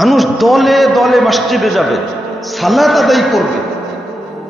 মানুষ দলে দলে মসজিদে যাবে, সালাত আদায় করবে।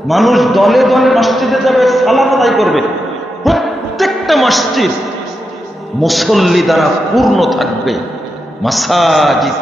মানুষ দলে দলে মসজিদে যাবে, সালাত আদায় করবে। প্রত্যেকটা মসজিদ মুসল্লি দ্বারা পূর্ণ থাকবে। মাসাজিদ।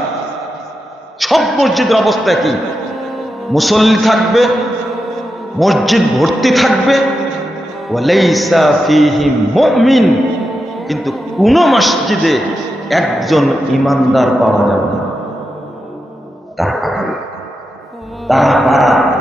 সব মসজিদের অবস্থা কি মুসল্লি থাকবে, মসজিদ ভর্তি থাকবে। কিন্তু কোন মসজিদে একজন ইমানদার পাওয়া যাবে না। তারা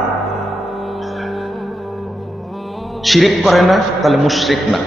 শিরিক করে না, তাহলে মুশরিক না।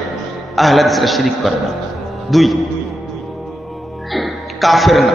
আহলাদিসরা শিরিক করে না। দুই, কাফের না।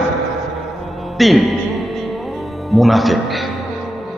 তিন, মুনাফেক।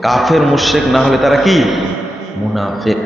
কাফের, মুশরিক না হলে তারা কি? মুনাফেক।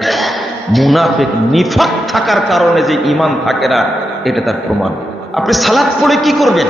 মুনাফেক নিফাক থাকার কারণে যে ইমান থাকে না, এটা তার প্রমাণ। আপনি সালাদ পড়ে কি করবেন?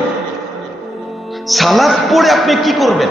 সালাদ পড়ে আপনি কি করবেন?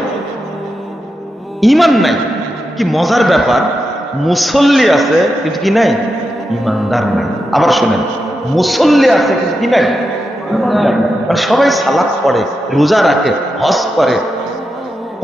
ইমান নাই। কি মজার ব্যাপার মুসল্লি আছে কিন্তু কি নাই? ইমানদার নাই। আবার শোনেন মুসল্লি আছে কিন্তু কি নাই? আর সবাই সালাদ পড়ে রোজা রাখে হজ করে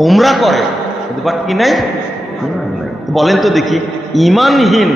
উমরা করে কিন্তু বাট কি নাই? বলেন তো দেখি ইমানহীন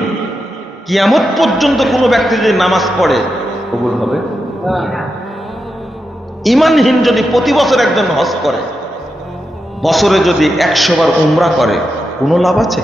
কিয়ামত পর্যন্ত কোনো ব্যক্তি যদি নামাজ পড়ে কবুল হবে? ইমানহীন যদি প্রতি বছর একজন হজ করে বছরে যদি একশো বার উমরা করে, কোনো লাভ আছে?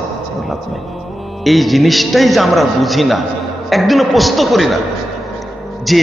লাভ নেই। এই জিনিসটাই যে আমরা বুঝি না, একদিনও প্রস্ত করি না যে,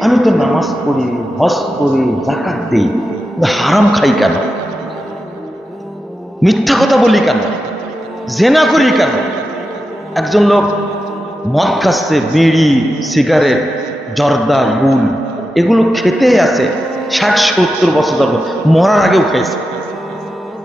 আমি তো নামাজ পড়ি, হজ করি জাকাত দিই হারাম খাই কেন? মিথ্যা কথা বলি কেন? জেনা করি কেন? একজন লোক মদ খাচ্ছে, বিড়ি, সিগারেট, জর্দা, গুল, এগুলো খেতেই আছে। ষাট সত্তর বছর ধরে মরার আগেও খাইছে।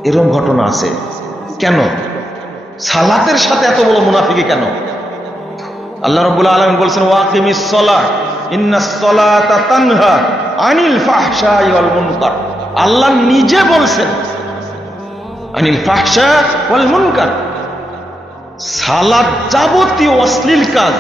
এরকম ঘটনা আছে। কেন? সালাতের সাথে এত বড় মুনাফিকি কেন? আল্লাহ রব্বুল আলম বলছেন তানহা আনিল আল্লাহ নিজে বলছেন, আনিল মুনকার। সালাদ যাবতীয় অশ্লীল কাজ,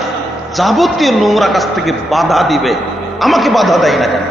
যাবতীয় নোংরা কাজ থেকে বাধা দিবে। আমাকে বাধা দেয় না কেন?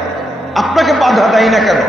আপনাকে বাধা দেয় না কেন?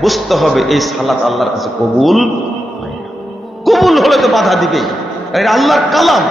বুঝতে হবে এই সালাত আল্লাহর কাছে কবুল কবুল হলে তো বাধা এটা আল্লাহর কালাম।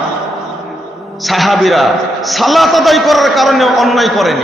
সাহাবিরা সালাত আদায় করার কারণে অন্যায় করেনি।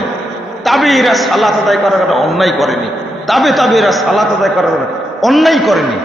তাবেইরা সালাত আদায় করার কারণে অন্যায় করেনি। তাবে তাবেরা সালাত আদায় করার কারণে অন্যায় করেনি।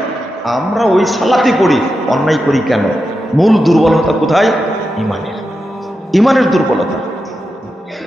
আমরা ওই সালাতে করি, অন্যায় করি কেন? মূল দুর্বলতা কোথায়? ইমানের। ইমানের দুর্বলতা।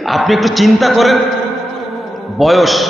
আপনি একটু চিন্তা করেন, বয়স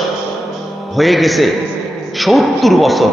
হয়ে গেছে সত্তর বছর।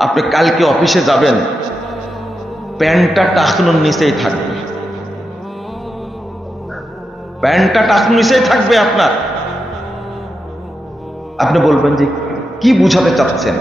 আপনি কালকে অফিসে যাবেন, প্যান্টটা টাকনোর নিচেই থাকবে। প্যান্টটা টাকনোর নিচেই থাকবে আপনার। আপনি বলবেন যে কি বুঝাতে চাচ্ছেন?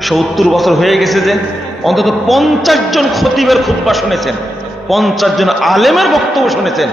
সত্তর বছর হয়ে গেছে যে অন্তত পঞ্চাশ জন খতিবের খুদ্া শুনেছেন, পঞ্চাশ জন আলেমের বক্তব্য শুনেছেন।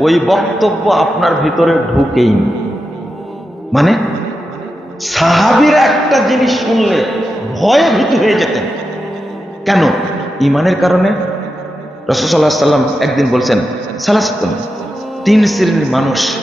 ওই বক্তব্য আপনার ভিতরে ঢুকেই মানে সাহাবিরা একটা জিনিস শুনলে ভয়ে ভীত হয়ে যেতেন। কেন? ইমানের কারণে? রসসাল্লাহ সাল্লাম একদিন বলছেন সালাসাল্লাম তিন শ্রেণির মানুষ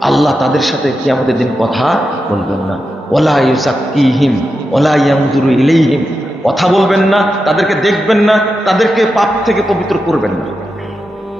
আল্লাহ তাদের সাথে কি আমাদের দিন কথা বলবেন না। ওলা ইউসাক্কিহিম ওলা ইয়ানজুরু ইলাইহিম, কথা বলবেন না, তাদেরকে দেখবেন না, তাদেরকে পাপ থেকে পবিত্র করবেন না।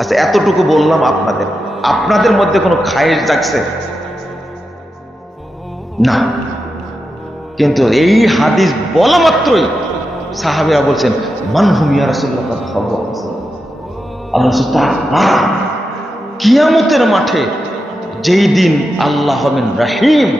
আচ্ছা এতটুকু বললাম আপনাদের। আপনাদের মধ্যে কোনো খায়ের জাগছে? না। কিন্তু এই হাদিস বলা মাত্রই সাহাবিরা বলছেন মানহুমিয়া রাসুল্লাহ আল্লাহ কিয়ামতের মাঠে যেই দিন আল্লাহ হবেন রাহিম,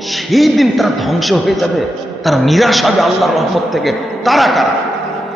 সেই দিন তারা ধ্বংস হয়ে যাবে। তারা নিরাশ হবে আল্লাহর রহমত থেকে। তারা কারা?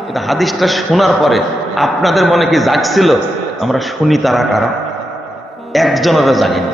এটা হাদিসটা শোনার পরে আপনাদের মনে কি জাগছিল? আমরা শুনি তারা কারা? একজনেরও জানি না।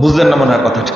বুঝলেন না মনে হয় কথাটা?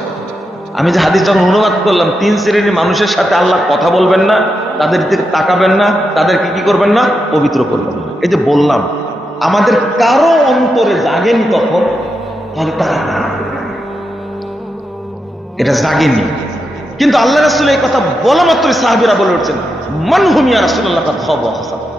আমি যে হাদিস যখন অনুবাদ করলাম, তিন শ্রেণির মানুষের সাথে আল্লাহ কথা বলবেন না, তাদের দিকে তাকাবেন না, তাদেরকে কি করবেন না? পবিত্র করবেন না। এই যে বললাম, আমাদের কারও অন্তরে জাগেনি তখন, তাহলে তারা? এটা জাগেনি। কিন্তু আল্লাহ রাসুল এই কথা বলা মাত্রই সাহাবিরা বলে উঠছেন মানহুমিয়া রাসুল্লাহ খবর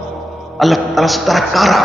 আল্লাহ তারা তারা কারা?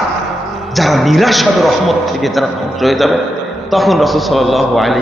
যারা নিরাশ হবে, রহমত থেকে যারা ধ্বংস হয়ে যাবে। তখন রসুল সাল্লাহ আলী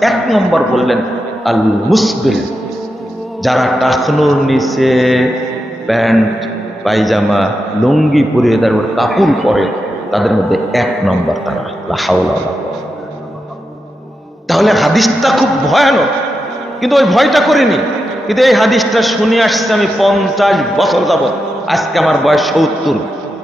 এক নম্বর বললেন আল মুসবিল যারা টাকনুর নিচে প্যান্ট, পায়জামা, লুঙ্গি পরিয়ে তার উপর কাপড় পরে, তাদের মধ্যে এক নম্বর তারা। হাওলা তাহলে হাদিসটা খুব ভয়ানক। কিন্তু ওই ভয়টা করিনি। কিন্তু এই হাদিসটা শুনে আসছে আমি পঞ্চাশ বছর যাবৎ। আজকে আমার বয়স সত্তর।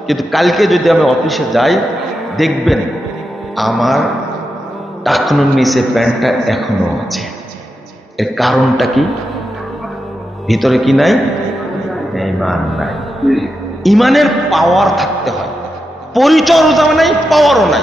কিন্তু কালকে যদি আমি অফিসে যাই, দেখবেন আমার টাকনুর নিচে প্যান্টটা এখনও আছে। এর কারণটা কি? ভিতরে কি নাই? ইমান নাই। ইমানের পাওয়ার থাকতে হয়। পরিচর্যাও নাই পাওয়ারও নাই।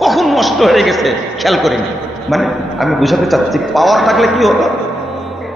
কখন নষ্ট হয়ে গেছে, খেয়াল করিনি। মানে আমি বুঝাতে চাচ্ছি পাওয়ার থাকলে কি হতো?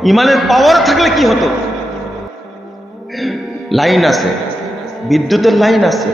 ইমানের পাওয়ার থাকলে কি হতো? লাইন আছে, বিদ্যুতের লাইন আছে,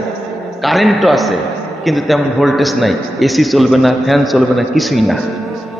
কারেন্টও আছে, কিন্তু তেমন ভোল্টেজ নাই, এসি চলবে না, ফ্যান চলবে না, কিছুই না।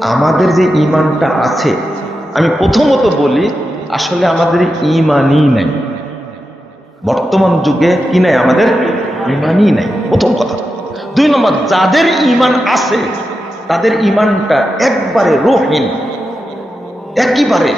আমাদের যে ইমানটা আছে, আমি প্রথমত বলি, আসলে আমাদের ইমানই নাই। বর্তমান যুগে কি নাই আমাদের? ইমানই নাই। প্রথম কথা। দুই নম্বর, যাদের ইমান আছে, তাদের ইমানটা একবারে রোহীন একেবারে।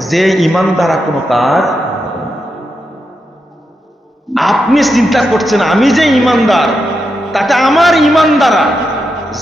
যে ইমান দ্বারা কোনো কাজ আপনি চিন্তা করছেন, আমি যে ইমানদার, তাতে আমার ইমান দ্বারা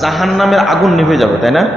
জাহান নামের আগুন নিভে যাবে, তাই না?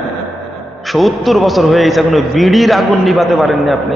সত্তর বছর হয়ে গেছে, এখনও বিড়ির আগুন নিভাতে পারেননি আপনি।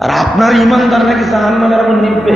আর আপনার ইমানদার নাকি জাহান নামের আগুন নিভবে?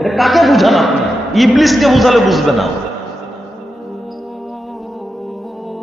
এটা কাকে বুঝান আপনি? ইবলিসকে বুঝালে বুঝবে না।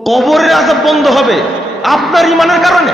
কবরের আজাব বন্ধ হবে, আপনার ইমানের কারণে।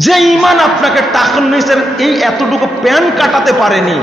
যে ইমান আপনাকে টাকন নিচের এই এতটুকু প্যান কাটাতে পারেনি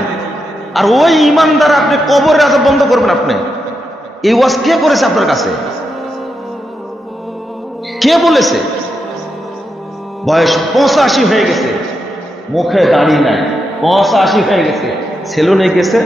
আর ওই ইমান দ্বারা আপনি কবরের আজাব বন্ধ করবেন আপনি। এই ওয়াজ কে করেছে আপনার কাছে? কে বলেছে? বয়স পঁচাশি হয়ে গেছে। মুখে দাঁড়িয়ে নাই। পঁচাশি হয়ে গেছে। সেলুনে গেছে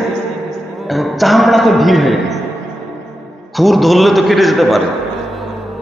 এখন চামড়া তো ভিড় হয়ে গেছে। খুর ধরলে তো কেটে যেতে পারে।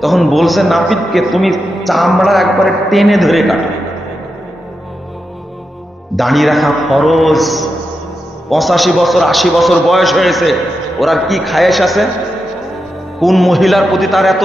তখন বলছে, নাপিতকে তুমি চামড়া একবারে টেনে ধরে কাটো। দাঁড়িয়ে রাখা ফরজ। পঁচাশি বছর, আশি বছর বয়স হয়েছে। ওরা কি খায়েশ আছে? কোন মহিলার প্রতি তার এত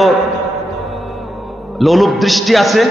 লোলুপ দৃষ্টি আছে?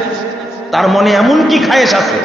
তার মনে এমন কি খায়েশ আছে?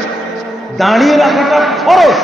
দাঁড়িয়ে রাখাটা ফরজ।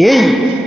এই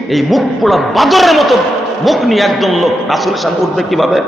এই মুখ পোড়া বাদরের মতো মুখ নিয়ে একজন লোক রাসুলের সামনে উঠবে কীভাবে?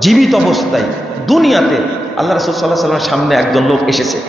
জীবিত অবস্থায়, দুনিয়াতে আল্লাহ রসুল সাল্লাহ সাল্লামের সামনে একজন লোক এসেছে।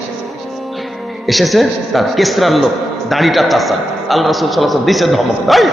এসেছে তার কেসরার লোক। দাড়িটা চাষা আল্লাহ রসুল সাল্লাহ দিছে ধমক। এই,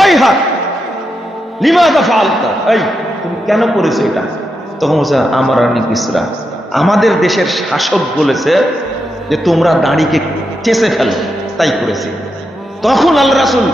ওই হাত লিমাদা ফালতা এই, তুমি কেন করেছ এটা? তখন বলছে, আমার রানী কিসরা আমাদের দেশের শাসক বলেছে যে, তোমরা দাড়িকে চেষে ফেলো। তাই করেছি। তখন আল্লাহ রাসুল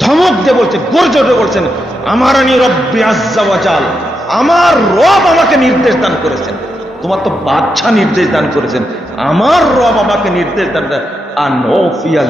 ধমক দিয়ে বলছে, গর্জে বলছেন, আমার আনি রব্বি আজ্জাওয়াজাল আমার রব আমাকে নির্দেশ দান করেছেন। তোমার তো বাচ্চা নির্দেশ দান করেছেন। আমার রব আমাকে নির্দেশ দান নফিয়া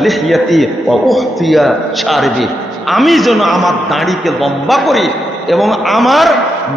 আমি যেন আমার দাড়িকে লম্বা করি এবং আমার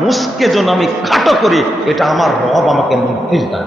মুসকে যেন আমি খাটো করি, এটা আমার রব আমাকে নির্দেশ দান।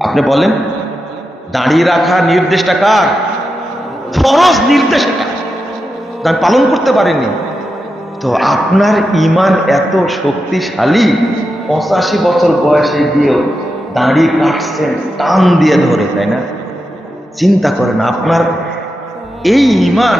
আপনি বলেন দাঁড়িয়ে রাখা নির্দেশটা কার? ফরজ নির্দেশ আমি পালন করতে পারিনি। তো আপনার ইমান এত শক্তিশালী, পঁচাশি বছর বয়সে গিয়েও দাঁড়ি কাটছেন, টান দিয়ে ধরে, তাই না? চিন্তা করেন, আপনার এই ইমান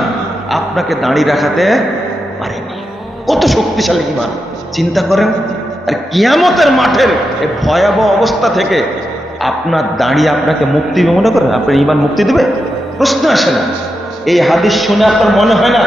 আপনাকে দাঁড়িয়ে রাখাতে পারেনি। কত শক্তিশালী ইমান। চিন্তা করেন, আর কিয়ামতের মাঠের এই ভয়াবহ অবস্থা থেকে আপনার দাঁড়িয়ে আপনাকে মুক্তি দেবে মনে করেন? আপনার ইমান মুক্তি দেবে? প্রশ্ন আসে না। এই হাদিস শুনে আপনার মনে হয় না,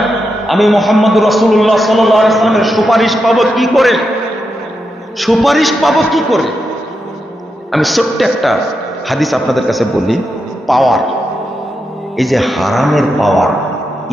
আমি মোহাম্মদ রসুল্লাহ সাল্লামের সুপারিশ পাবো কি করে? সুপারিশ পাবো কি করে? আমি ছোট্ট একটা হাদিস আপনাদের কাছে বলি। পাওয়ার। এই যে হারামের পাওয়ার,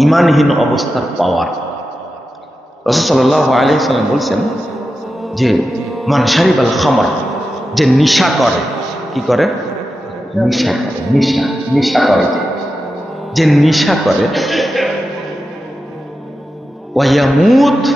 ইমানহীন অবস্থার পাওয়ার। রসুল সাল্লাহ আলী সাল্লাম বলছেন যে মানসারিব আল খামার যে নিশা করে, কি করে? নিশা করে, নিশা নিশা করে। যে নিশা করে ওয়াইয়ামুত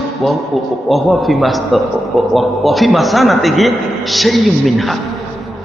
ওয়াফি মাসানাতে গিয়ে সেই মিনহা।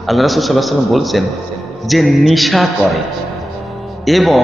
আল্লাহ রাসুল সাল্লাহ সাল্লাম বলছেন, যে নিশা করে এবং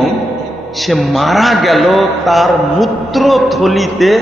সে মারা গেল তার মূত্রথলিতে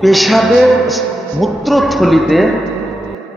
পেশাবের মূত্রথলিতে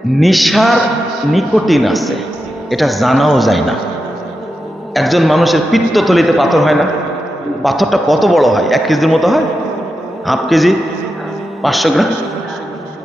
নিশার নিকোটিন আছে। এটা জানাও যায় না। একজন মানুষের পিত্তথলিতে পাথর হয় না। পাথরটা কত বড় হয়? এক কেজির মতো হয়? Half KG? পাঁচশো গ্রাম?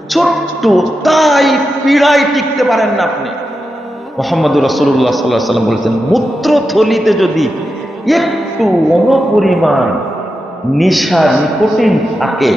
ছোট্ট, তাই পীড়ায় টিকতে পারেন না আপনি। মোহাম্মদ রসুল্লাহ সাল্লাহ সাল্লাম বলেছেন মূত্রথলিতে যদি একটু অনুপরিমাণ নেশা নিকোটিন থাকে,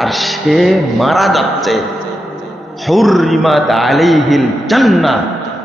আর সে মারা যাচ্ছে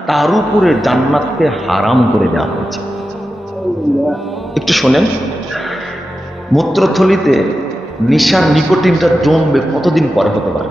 তার উপরে জান্নাতকে হারাম করে দেওয়া হয়েছে। একটু শোনেন মূত্রথলিতে নেশার নিকোটিনটা জমবে কতদিন পরে হতে পারে?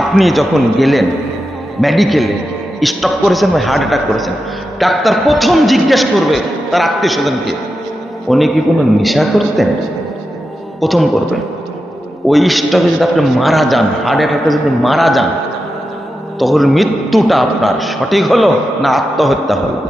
আপনি যখন গেলেন মেডিকেলে স্টক করেছেন বা হার্ট অ্যাটাক করেছেন। ডাক্তার প্রথম জিজ্ঞেস করবে তার আত্মীয় স্বজনকে, উনি কি কোনো নেশা করতেন? প্রথম করবেন ওই স্টকে যদি আপনি মারা যান হার্ট অ্যাটাকে যদি মারা যান, তখন মৃত্যুটা আপনার সঠিক হলো না আত্মহত্যা হলো?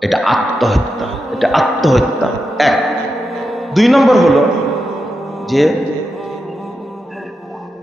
এটা আত্মহত্যা এটা আত্মহত্যা। এক। দুই নম্বর হলো যে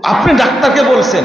আপনি ডাক্তারকে বলছেন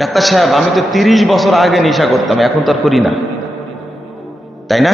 ডাক্তার সাহেব, আমি তো তিরিশ বছর আগে নেশা করতাম, এখন তো আর করি না। তাই না?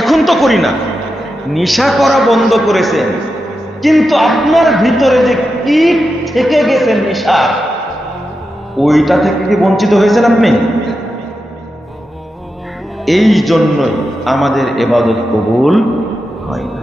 এখন তো করি না। নেশা করা বন্ধ করেছেন, কিন্তু আপনার ভিতরে যে কি থেকে গেছেন নেশা, ওইটা থেকে কি বঞ্চিত হয়েছেন আপনি? এই জন্যই আমাদের এবাদত কবুল হয় না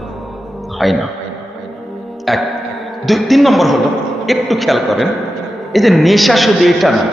হয় না। এক, দুই, তিন নম্বর হলো, একটু খেয়াল করেন এই যে নেশা শুধু এটা না,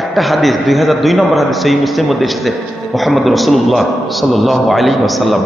একটা হাদিস, দুই হাজার দুই নম্বর হাদিস সেই মুসলিম মধ্যে এসেছে মোহাম্মদ রসুল্লাহ সাল আলী আসাল্লাম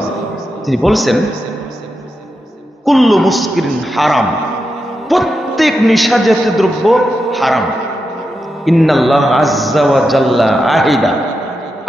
তিনি বলছেন, কুল্লু মুস্কিরিন হারাম, প্রত্যেক নিশা জাতীয় দ্রব্য হারাম। ইন্নাল্লাহ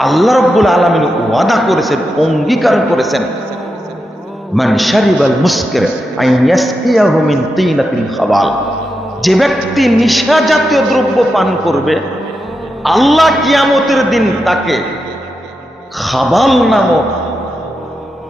আল্লাহ রব্বুল আলমিন ওয়াদা করেছেন, অঙ্গীকার করেছেন, মান শারিবাল মুস্কির তিনাতিল খাবাল। যে ব্যক্তি নিশা জাতীয় দ্রব্য পান করবে আল্লাহ কিয়ামতের দিন তাকে খাবাল নামক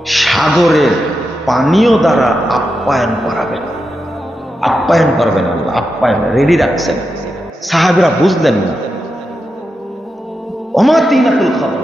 সাগরের পানীয় দ্বারা আপ্যায়ন করাবেন আপ্যায়ন করবেন আল্লাহ আপ্যায়ন রেডি রাখছেন। সাহাবিরা বুঝলেন না। অমা তিনাতুল খবর?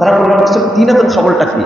তারা বললেন রাসূল, তিনাতুল খবরটা কি?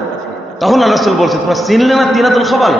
তখন আল্লাহ বলছে তোমরা চিনলে না তিনাতুল খবর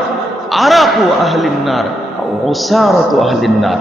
আরাকু আহলিন্নার ওসারতু আহলিন্নার।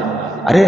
আরে,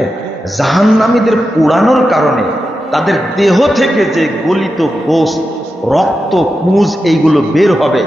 জাহান্নামীদের পোড়ানোর কারণে তাদের দেহ থেকে যে গলিত গোস রক্ত, পুঁজ এইগুলো বের হবে,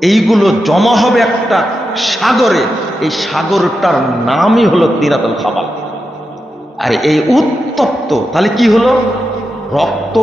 এইগুলো জমা হবে একটা সাগরে। এই সাগরটার নামই হলো তিরাতল খাবাল আর এই উত্তপ্ত, তাহলে কি হলো? রক্ত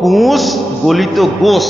কুঁস গলিত গোস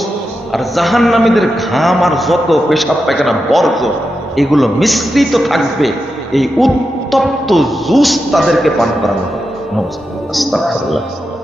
আর জাহান নামীদের ঘাম আর যত পেশাব পায়খানা বর্জ্য। এগুলো মিশ্রিত থাকবে। এই উত্তপ্ত জুস তাদেরকে পান করানো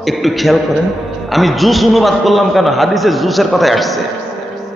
একটু খেয়াল করেন, আমি জুস অনুবাদ করলাম কেন? হাদিসে জুসের কথাই আসছে।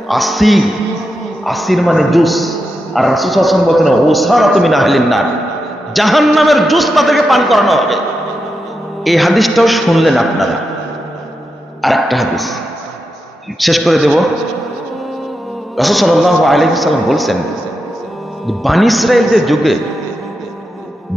আসির। আসির মানে জুস। আর রাসুল হাসান বলছেন ও সারা তুমি না হালিন না জাহান নামের জুস তাদেরকে পান করানো হবে। এই হাদিসটাও শুনলেন আপনারা। আর একটা হাদিস। শেষ করে দেব। রসুল সাল্লাহ আলহিসাল্লাম বলছেন বান ইসরায়েলদের যুগে,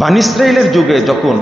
বান ইসরায়েলের যুগে যখন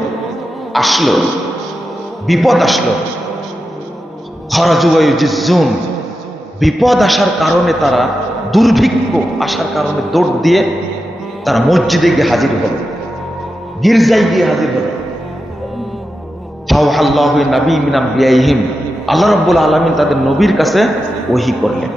আসলো, বিপদ আসলো খরাজুন বিপদ আসার কারণে তারা দুর্ভিক্ষ আসার কারণে দৌড় দিয়ে তারা মসজিদে গিয়ে হাজির হলো, গির্জায় গিয়ে হাজির হলো। আল্লাহ রাব্বুল আলামিন তাদের নবীর কাছে ওহি করলেন।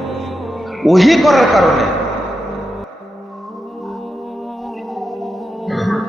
ওহি করার কারণে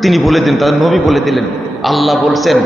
তিনি বলে দিন তাদের নবী বলে দিলেন, আল্লাহ বলছেন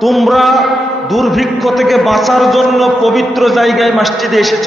তোমরা দুর্ভিক্ষ থেকে বাঁচার জন্য পবিত্র জায়গায় মসজিদে এসেছ,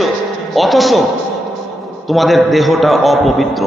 অথচ তোমাদের দেহটা অপবিত্র,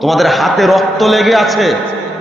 তোমাদের হাতে রক্ত লেগে আছে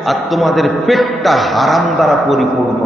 আর তোমাদের পেটটা হারাম দ্বারা পরিপূর্ণ।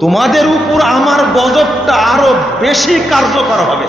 তোমাদের উপর আমার গজবটা আরও বেশি কার্যকর হবে।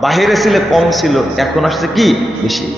বাহিরে ছিল, কম ছিল, এখন আসছে কি? বেশি।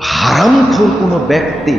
হারামখোর কোনো ব্যক্তি,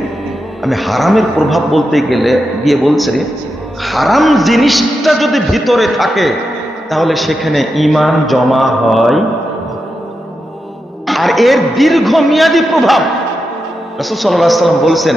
আমি হারামের প্রভাব বলতে গেলে, গিয়ে বলছে, হারাম জিনিসটা যদি ভিতরে থাকে, তাহলে সেখানে ইমান জমা হয়। আর এর দীর্ঘমেয়াদী প্রভাব রসুল সাল্লাহ সাল্লাম বলছেন,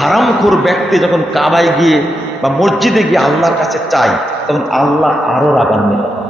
হারামখোর ব্যক্তি যখন কাবায় গিয়ে বা মসজিদে গিয়ে আল্লাহর কাছে চাই তখন আল্লাহ আরও রাগান্বিত হন।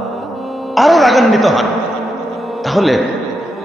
আরও রাগান্বিত হন। তাহলে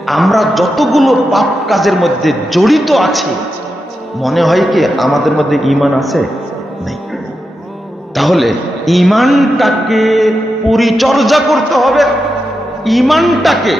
আমরা যতগুলো পাপ কাজের মধ্যে জড়িত আছি, মনে হয় কি আমাদের মধ্যে ইমান আছে? নেই। তাহলে ইমানটাকে পরিচর্যা করতে হবে ইমানটাকে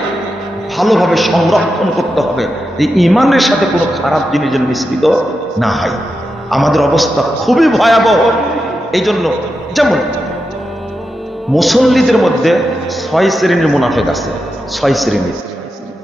ভালোভাবে সংরক্ষণ করতে হবে। যে ইমানের সাথে কোনো খারাপ জিনিস যেন মিশ্রিত না হয়। আমাদের অবস্থা খুবই ভয়াবহ। এই জন্য যেমন মুসল্লিদের মধ্যে ছয় শ্রেণির মুনাফেক আছে, ছয় শ্রেণির।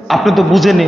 আপনি তো বুঝেনি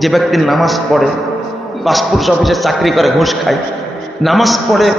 যে ব্যক্তি নামাজ পড়ে পাসপোর্ট অফিসে চাকরি করে ঘুষ খায়, নামাজ পড়ে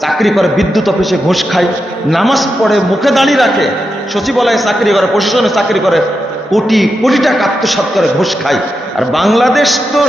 চাকরি করে বিদ্যুৎ অফিসে ঘুষ খায়, নামাজ পড়ে মুখে দাঁড়িয়ে রাখে, সচিবালয়ে চাকরি করে, প্রশাসনে চাকরি করে কোটি কোটি টাকা আত্মসাত করে ঘুষ খায় আর বাংলাদেশ তো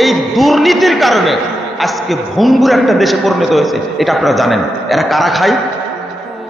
এই দুর্নীতির কারণে আজকে ভঙ্গুর একটা দেশে পরিণত হয়েছে, এটা আপনারা জানেন। এরা কারা খায়?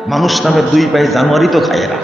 মানুষ নামে দুই পায়ে জানুয়ারি তো খায় এরা।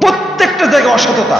প্রত্যেকটা জায়গায় অসততা।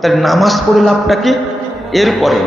তাই নামাজ পড়ে লাভটা কি? এরপরে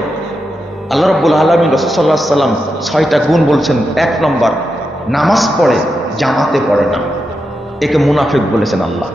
আল্লাহ রব্বুল আলমী রসসাল্লাহ সাল্লাম ছয়টা গুণ বলছেন। এক নম্বর, নামাজ পড়ে, জামাতে পড়ে না। একে মুনাফেক বলেছেন আল্লাহ।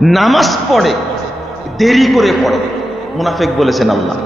নামাজ পড়ে, দেরি করে পড়ে। মুনাফেক বলেছেন, আল্লাহ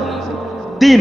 তিন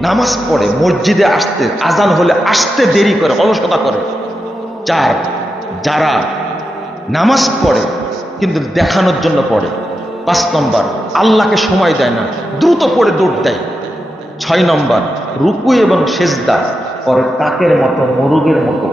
নামাজ পড়ে, মসজিদে আসতে, আজান হলে আসতে দেরি করে, অলসতা করে। চার যারা নামাজ পড়ে, কিন্তু দেখানোর জন্য পড়ে, পাঁচ নম্বর, আল্লাহকে সময় দেয় না, দ্রুত পড়ে দৌড় দেয়। ছয় নম্বর, রুকু এবং সেজদা করে কাকের মতো, মরুগের মতো।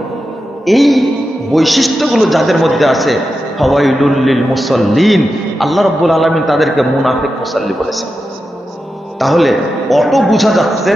এই বৈশিষ্ট্যগুলো যাদের মধ্যে আছে হওয়াইলুল্লিল মুসল্লিন। আল্লাহ রব্বুল আলমিন তাদেরকে মুনাফিক মুসল্লি বলেছেন। তাহলে অত বোঝা যাচ্ছে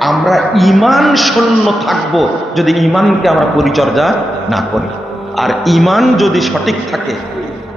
আমরা ইমান শূন্য থাকব যদি ইমানকে আমরা পরিচর্যা না করি। আর ইমান যদি সঠিক থাকে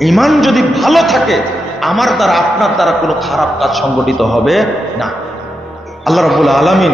ইমান যদি ভালো থাকে, আমার দ্বারা, আপনার দ্বারা কোনো খারাপ কাজ সংগঠিত হবে না। আল্লাহ রবুল আলমিন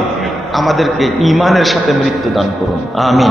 আমাদেরকে ইমানের সাথে মৃত্যু দান করুন। আমি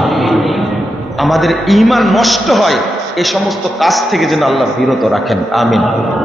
আমাদের ইমান নষ্ট হয় এই সমস্ত কাজ থেকে যেন আল্লাহ বিরত রাখেন, আমিন।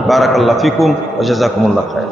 বারাকাল্লাহ ফিকুম ওজাকুমুল্লাহ খায়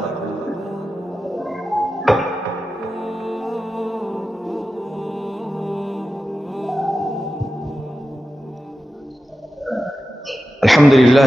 আলহামদুলিল্লাহ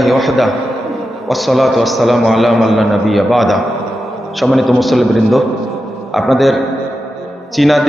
আপনাদের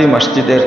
মসজিদের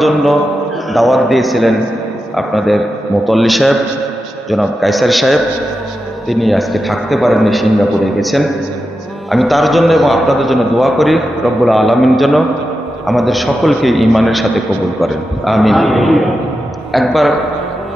জন্য দাওয়াত দিয়েছিলেন আপনাদের মোতল্লি সাহেব, জনাব কাইসার সাহেব, তিনি আজকে থাকতে পারেননি, সিঙ্গাপুরে গেছেন। আমি তার জন্য এবং আপনাদের জন্য দোয়া করি, রব্বুল আলমিন যেন আমাদের সকলকে ইমানের সাথে কবুল করেন। আমিন। একবার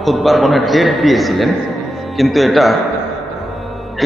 খুববার মনে ডেট দিয়েছিলেন, কিন্তু এটা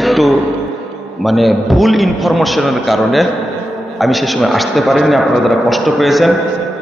একটু মানে ভুল ইনফরমেশনের কারণে আমি সে সময় আসতে পারিনি, আপনারা যারা কষ্ট পেয়েছেন,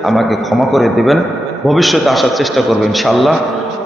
আমাকে ক্ষমা করে দেবেন। ভবিষ্যতে আসার চেষ্টা করব ইনশাআল্লাহ।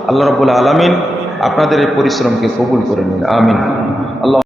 আল্লাহ রবুল্লা আলমিন আপনাদের এই পরিশ্রমকে কবুল করে নিন। আমিন। আল্লাহ